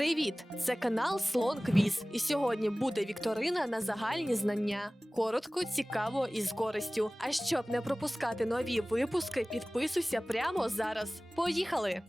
Привіт! Це канал Слон Квіз. І сьогодні буде вікторина на загальні знання. Коротко, цікаво і з користю. А щоб не пропускати нові випуски, підписуйся прямо зараз. Поїхали!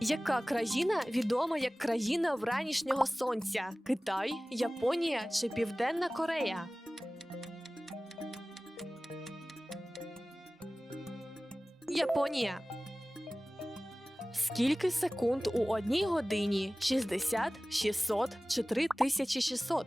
Яка країна відома як країна вранішнього сонця? Китай, Японія чи Південна Корея? Японія. Скільки секунд у одній годині? 60, 600 чи 3600?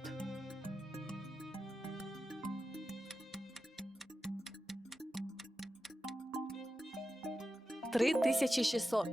Три тисячі шістсот.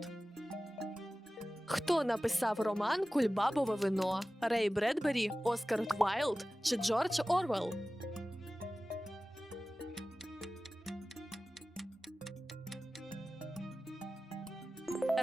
Хто написав роман Кульбабове вино? Рей Бредбері, Оскар Вайлд чи Джордж Орвелл?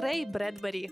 Рей Бредбері.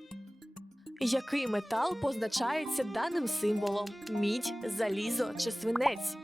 Який метал позначається даним символом? Мідь, залізо чи свинець?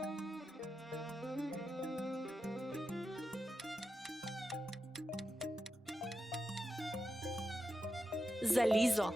Залізо.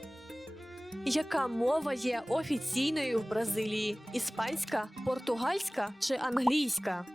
Яка мова є офіційною в Бразилії? Іспанська, португальська чи англійська?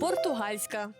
Португальська.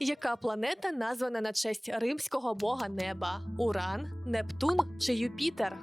Яка планета названа на честь римського бога неба? Уран, Нептун чи Юпітер?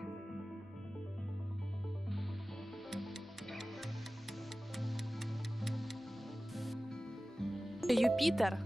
Юпітер.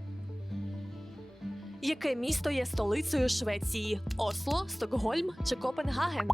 Яке місто є столицею Швеції? Осло, Стокгольм чи Копенгаген?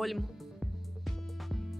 Стокгольм.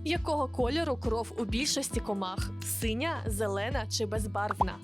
Якого кольору кров у більшості комах? Синя, зелена чи безбарвна?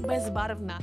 Безбарвна.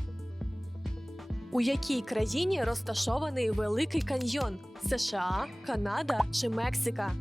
У якій країні розташований Великий каньйон? США, Канада чи Мексика?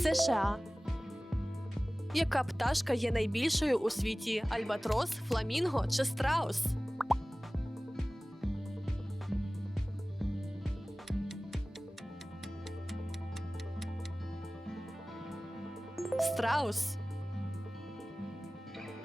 США. Яка пташка є найбільшою у світі? Альбатрос, фламінго чи страус? Страус.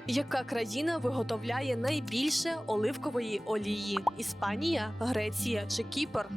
Яка країна виготовляє найбільше оливкової олії? Іспанія, Греція чи Кіпр?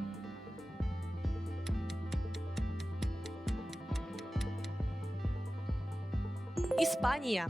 Іспанія.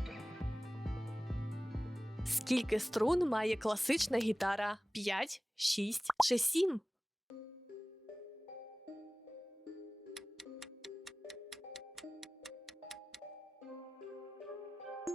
Скільки струн має класична гітара? 5, 6 чи 7?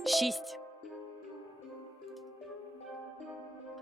Шість.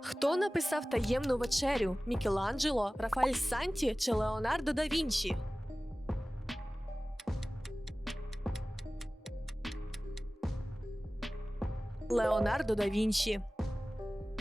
Хто написав таємну вечерю? Мікеланджело, Рафаель Санті чи Леонардо да Вінчі? Леонардо да Вінчі.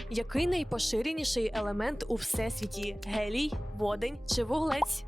Який найпоширеніший елемент у всесвіті? Гелій, водень чи вуглець?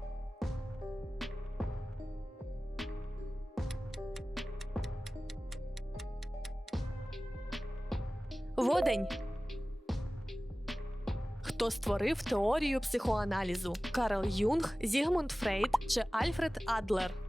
Водень. Хто створив теорію психоаналізу? Карл Юнг, Зігмунд Фрейд чи Альфред Адлер?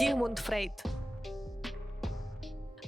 Зігмунд Фрейд.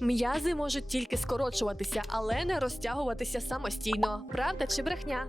М'язи можуть тільки скорочуватися, але не розтягуватися самостійно. Правда чи брехня?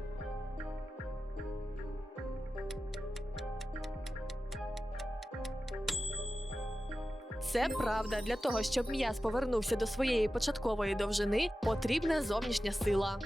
Це правда. Для того, щоб м'яз повернувся до своєї початкової довжини, потрібна зовнішня сила.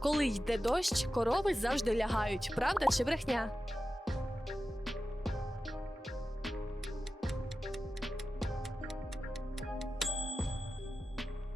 Коли йде дощ, корови завжди лягають. Правда чи брехня?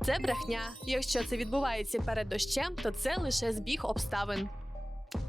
Це брехня. Якщо це відбувається перед дощем, то це лише збіг обставин.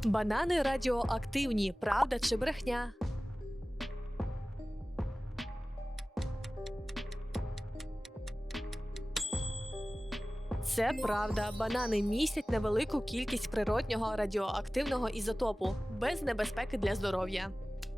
Банани радіоактивні, правда чи брехня? Це правда. Банани містять невелику кількість природнього радіоактивного ізотопу без небезпеки для здоров'я.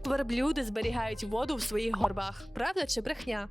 Верблюди зберігають воду в своїх горбах. Правда чи брехня?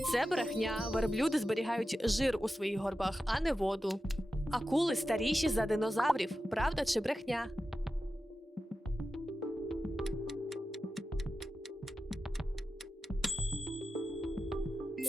Це брехня. Верблюди зберігають жир у своїх горбах, а не воду. Акули старіші за динозаврів. Правда чи брехня?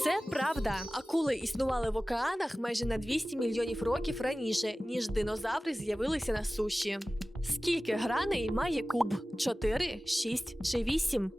Це правда. Акули існували в океанах майже на 200 мільйонів років раніше, ніж динозаври з'явилися на суші. Скільки граней має куб? 4, 6 чи 8?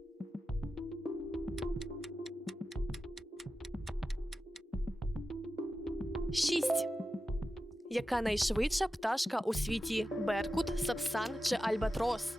Яка найшвидша пташка у світі? Беркут, сапсан чи альбатрос?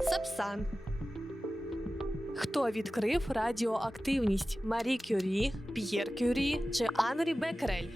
Сапсан. Хто відкрив радіоактивність? Марі Кюрі, П'єр Кюрі чи Анрі Беккерель?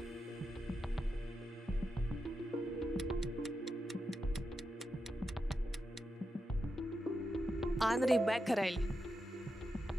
Анрі Беккерель.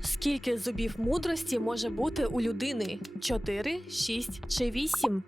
Скільки зубів мудрості може бути у людини? 4, 6 чи 8?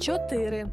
Чотири.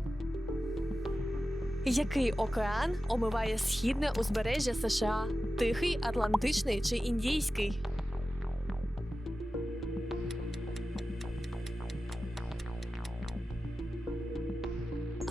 Який океан омиває східне узбережжя США? Тихий, Атлантичний чи Індійський?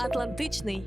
Атлантичний.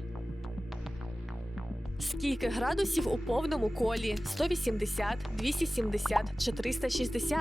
Скільки градусів у повному колі? 180, 270 чи 360?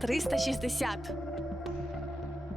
Триста шістдесят.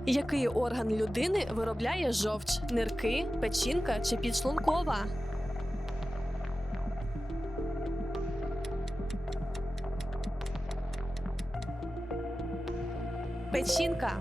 Який орган людини виробляє жовч? Нирки, печінка чи підшлункова? Печінка.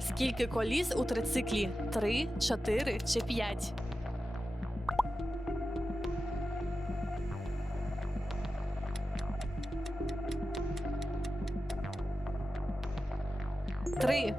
Скільки коліс у трициклі? Три, чотири чи п'ять? Три.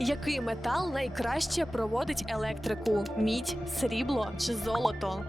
Який метал найкраще проводить електрику? Мідь, срібло чи золото?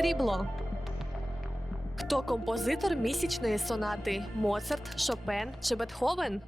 Срібло. Хто композитор місячної сонати? Моцарт, Шопен чи Бетховен?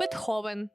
Бетховен.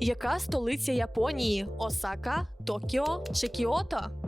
Яка столиця Японії? Осака, Токіо чи Кіото?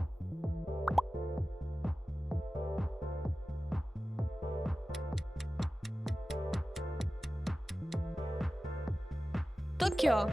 Токіо.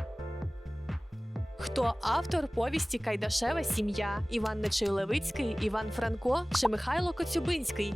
Хто автор повісті Кайдашева сім'я? Іван Нечий Левицький, Іван Франко чи Михайло Коцюбинський?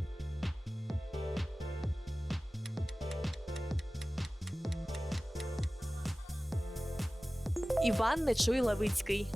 Іван Нечуй Левицький.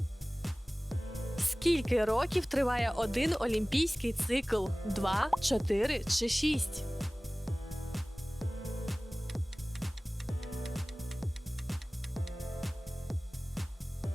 Скільки років триває один олімпійський цикл? Два, чотири чи шість?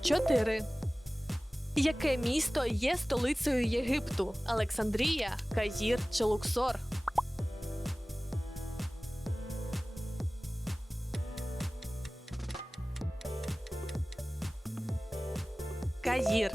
Чотири. Яке місто є столицею Єгипту? Олександрія, Каїр чи Луксор? Каїр.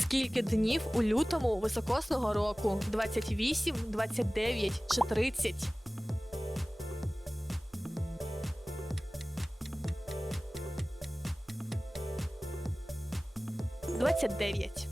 Скільки днів у лютому високосного року? 28, 29 чи 30? Двадцять дев'ять.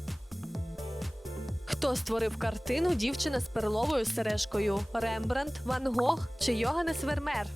Хто створив картину Дівчина з перловою сережкою? Рембрандт, Ван Гог чи Йоганнес Вермеер?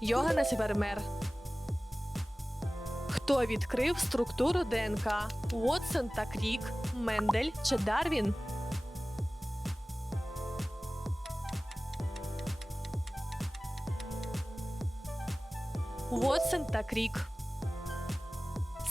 Йоганнес Вермеер. Хто відкрив структуру ДНК? Уотсон та Крік, Мендель чи Дарвін? Вотсон та Крік.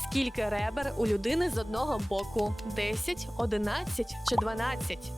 Скільки ребер у людини з одного боку? 10, 11 чи 12?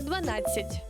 Дванадцять.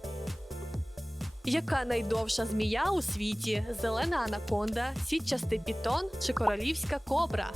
Яка найдовша змія у світі? Зелена анаконда, сітчастий пітон чи королівська кобра?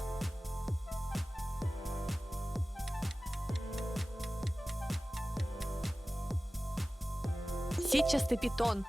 Сітчастий пітон.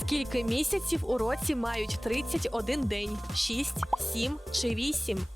Скільки місяців у році мають 31 день? 6, 7 чи 8?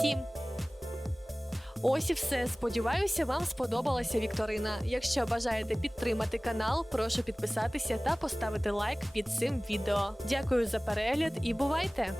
Сім. Ось і все. Сподіваюся, вам сподобалася Вікторина. Якщо бажаєте підтримати канал, прошу підписатися та поставити лайк під цим відео. Дякую за перегляд і бувайте!